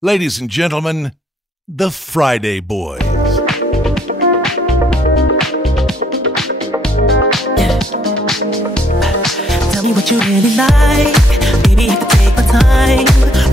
Ladies and gentlemen, the Friday Boys. What you really like. Baby, can take my time.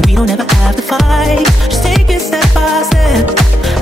We don't ever have to fight. Just take it step by step.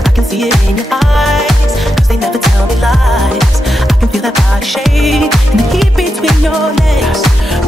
I can see it in your eyes. Cause they never tell me lies. I can feel that body shake. And the heat between your legs.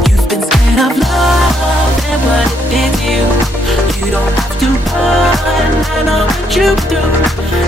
You've been kind of love and what it did you. You don't have to run, I know what you do.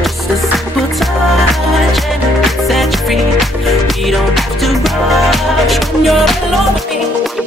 Just a simple touch and it can set you free. We don't have to rush when you're alone with me.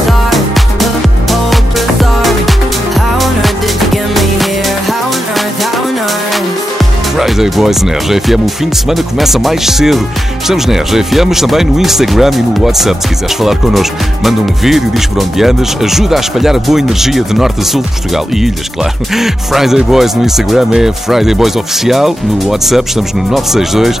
DJ Boys na RGFM. O fim de semana começa mais cedo. Estamos na RGFM, mas também no Instagram e no WhatsApp. Se quiseres falar connosco, manda um vídeo, diz por onde andas, ajuda a espalhar a boa energia de norte a sul de Portugal e ilhas, claro. Friday Boys no Instagram é Friday Boys Oficial. No WhatsApp estamos no 962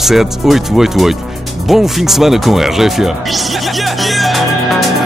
007 888. Bom fim de semana com a RGFM. Yeah, yeah, yeah.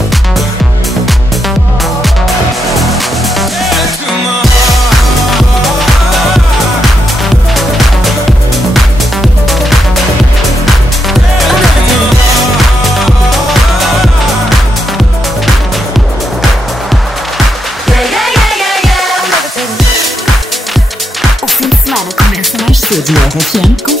甜。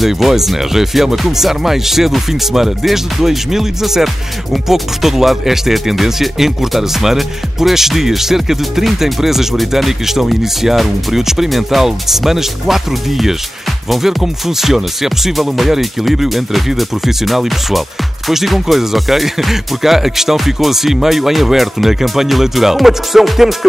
Friday Boys na RFM a começar mais cedo o fim de semana, desde 2017. Um pouco por todo lado, esta é a tendência, encurtar a semana. Por estes dias, cerca de 30 empresas britânicas estão a iniciar um período experimental de semanas de 4 dias. Vão ver como funciona, se é possível um maior equilíbrio entre a vida profissional e pessoal. Depois digam coisas, ok? Porque cá a questão ficou assim meio em aberto na campanha eleitoral. Uma discussão que temos que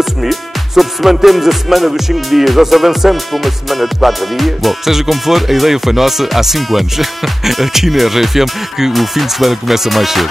assumir sobre se mantemos a semana dos 5 dias ou se avançamos para uma semana de 4 dias. Bom, seja como for, a ideia foi nossa há 5 anos, aqui na RFM, que o fim de semana começa mais cedo.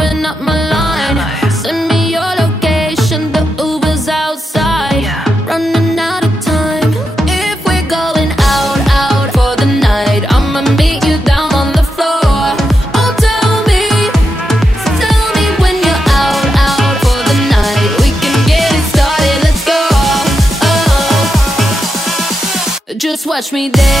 touch me there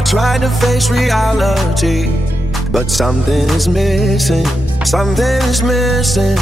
I try to face reality, but something is missing. Something is missing.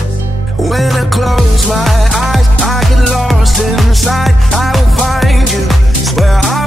When I close my eyes, I get lost inside. I will find you. It's where I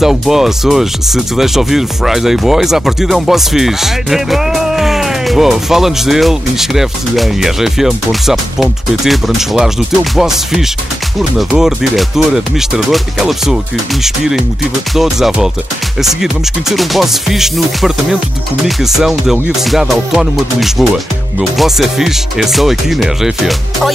está o boss hoje? Se te deixa ouvir Friday Boys, à partida é um boss fixe. Friday Boys! Bom, fala-nos dele, inscreve-te em rfm.sap.pt para nos falares do teu boss fixe, coordenador, diretor, administrador, aquela pessoa que inspira e motiva todos à volta. A seguir, vamos conhecer um boss fixe no Departamento de Comunicação da Universidade Autónoma de Lisboa. O meu boss é fixe, é só aqui na RFM. Are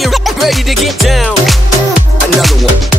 you ready to get down? Another one.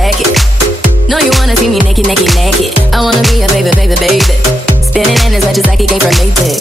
It. No, you wanna see me naked, naked, naked. I wanna be a baby, baby, baby. Spinning in as much as I can gain from Maytag.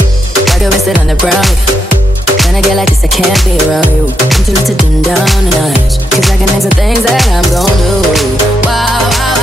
Like a sit on the brown. When I get like this, I can't be around you. I'm too little to dim down a notch. Cause I can name some things that I'm gon' do. Wow. Wow,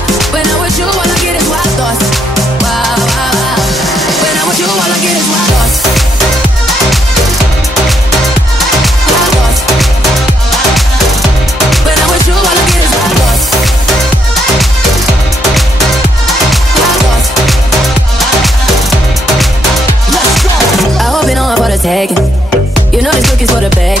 you know this cookie's for the bag.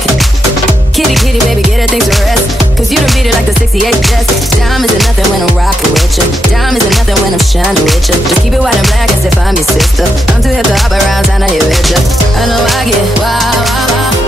Kitty, kitty, baby, get her things to rest. Cause you done beat it like the 68 Jets. Diamonds are nothing when I'm rocking with you. Diamonds are nothing when I'm shining with you. Just keep it white and black as if I'm your sister. I'm too hip to hop around, time to hit with you. I know I get wow, wow. Wow,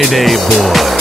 Friday Boy.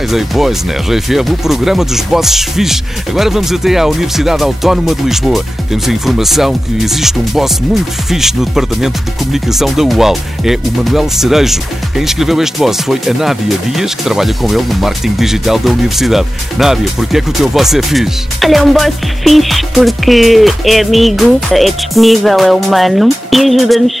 Boys na RFM, o programa dos bosses fixe. Agora vamos até à Universidade Autónoma de Lisboa. Temos a informação que existe um boss muito fixe no Departamento de Comunicação da UAL. É o Manuel Cerejo. Quem escreveu este boss foi a Nádia Dias, que trabalha com ele no marketing digital da Universidade. Nádia, porquê é que o teu boss é fixe? Olha, é um boss fixe porque é amigo, é disponível, é humano e ajuda-nos,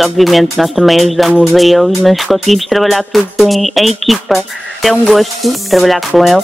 obviamente, nós também ajudamos a eles, mas conseguimos trabalhar tudo em, em equipa. É um gosto trabalhar com ele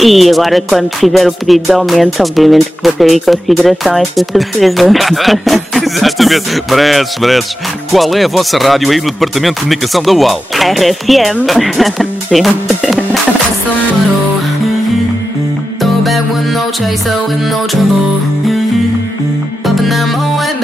e agora quando fizer o pedido de aumento, obviamente que vou ter em consideração essa surpresa. Exatamente. Mereces, mereces. Qual é a vossa rádio aí no Departamento de Comunicação da UAL? RFM.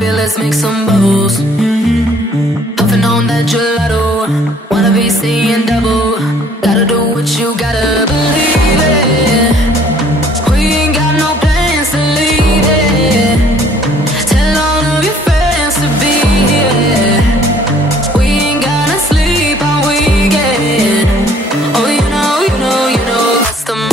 Let's make some bubbles. Puffing on that gelato, wanna be seeing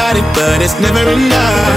got it, but it's never enough.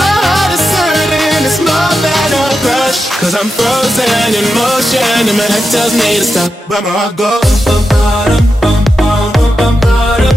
My heart is hurting, it's more than a crush. Cause I'm frozen in motion, and my head tells me to stop. But my heart goes. Bum, bottom, bum, bum, bum, bottom.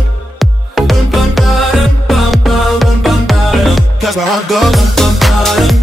Bum, bum, bottom, bum, bum, bum, bottom. Cause my heart goes. Bum, bum, bottom.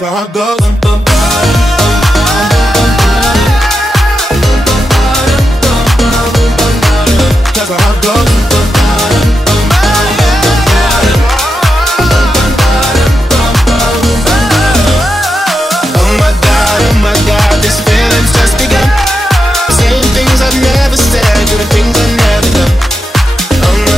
that's how it.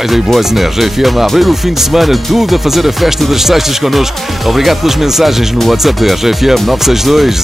Friday Boys na RGFM a abrir o fim de semana, tudo a fazer a festa das sextas connosco. Obrigado pelas mensagens no WhatsApp da RGFM 962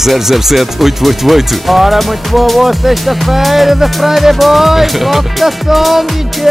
007 888. Ora, muito boa, boa sexta-feira da Friday Boys, volta só, DJ!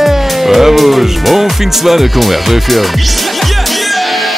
Vamos, bom fim de semana com a RGFM.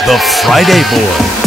The Friday Boys.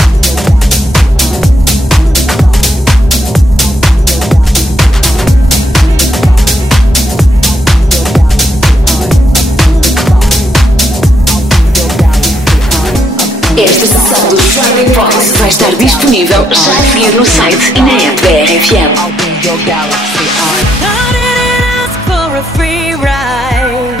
FM. be your galaxy. I didn't ask for a free ride.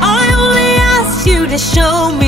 I only asked you to show me.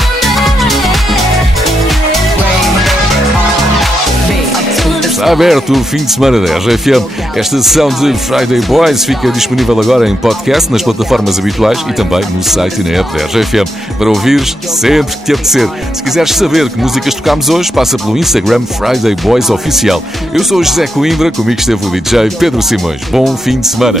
Está aberto o fim de semana da RFM. Esta sessão de Friday Boys fica disponível agora em podcast, nas plataformas habituais e também no site e na app da RFM para ouvires sempre que te apetecer. Se quiseres saber que músicas tocámos hoje, passa pelo Instagram Friday Boys Oficial. Eu sou o José Coimbra, comigo esteve o DJ Pedro Simões. Bom fim de semana.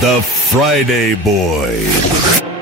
The Friday Boy.